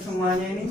semuanya ini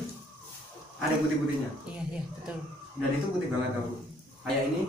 ada putih-putihnya? Iya iya betul. Dan itu putih banget Bu. kayak ini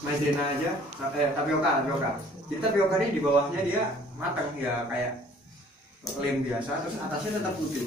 maizena aja eh, tapioka tapioka. Jadi tapioka ini di bawahnya dia matang ya kayak lem biasa terus atasnya tetap putih.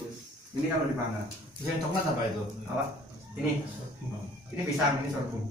Ini kalau dipanggang. Yang coklat apa itu? apa? Ini. Ini pisang ini sorghum.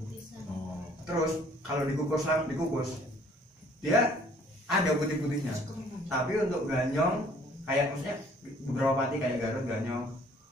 Oh. terus kalau dikukus lang dikukus dia ada putih-putihnya. Tapi untuk ganyong kayak maksudnya beberapa pati kayak garut ganyong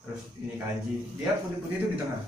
terus ini kanji dia putih-putih itu di tengah.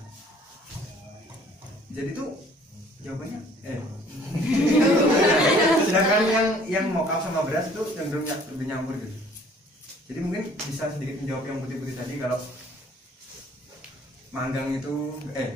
Jadi tuh jawabannya eh. Sedangkan yang yang mokap sama beras itu cenderung lebih nyampur gitu. Jadi mungkin bisa sedikit menjawab yang putih-putih tadi kalau manggang itu eh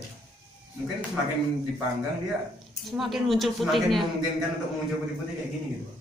mungkin semakin dipanggang dia semakin muncul semakin putihnya. memungkinkan untuk muncul putih-putih kayak gini gitu.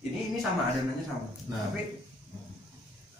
Ini ini sama adonannya sama. Nah. tapi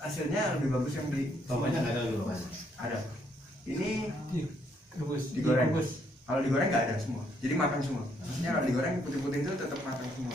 hasilnya lebih bagus yang di Bapaknya nggak ada dulu bapaknya. ada. Ini Rebus, Digoreng. kalau digoreng nggak ada semua. Jadi matang semua. Maksudnya kalau digoreng putih-putih itu tetap matang semua.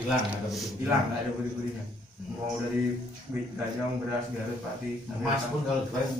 Hilang nggak ada betul. hilang nggak ada putih-putihnya mau dari ganyong beras garut pati. Emas pun kalau digoreng.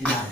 Hilang.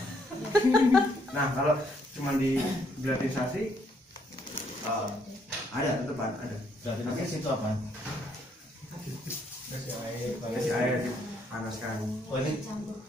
Nah kalau cuma di gratinisasi eh, ada tetap ada. Berarti nanti situ apa? Kasih air, kasih air dipanaskan Oh ini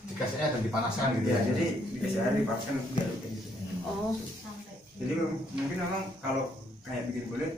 dikasih air dan dipanaskan gitu ya jadi dikasih air dipanaskan biar kayak gitu. Oh. Jadi mungkin memang kalau kayak bikin kulit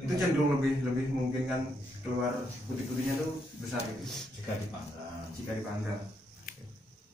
itu cenderung lebih lebih mungkin kan keluar putih-putihnya tuh besar gitu. Jika dipanggang. jika dipanggang.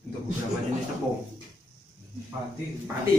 Untuk beberapa jenis tepung. Pati. pati.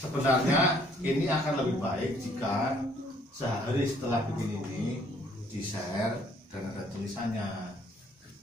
Sebenarnya ini akan lebih baik jika sehari setelah bikin ini di share dan ada tulisannya.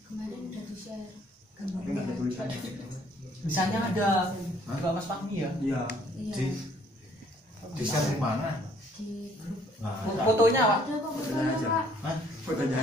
kemarin udah di share tapi nggak ada tulisannya Misalnya ada Mbak Mas Fahmi ya. iya iya Di di share di mana? di grup Nah, Fotonya Pak. Fotonya aja. fotonya